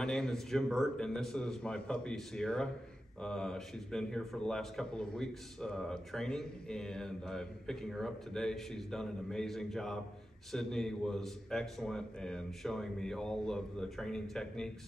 my name is Jim Burt, and this is my puppy Syerra. Uh, she's been here for the last couple of weeks uh, training, and I'm picking her up today. She's done an amazing job. Sydney was excellent and showing me all of the training techniques,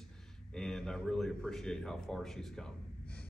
and I really appreciate how far she's come.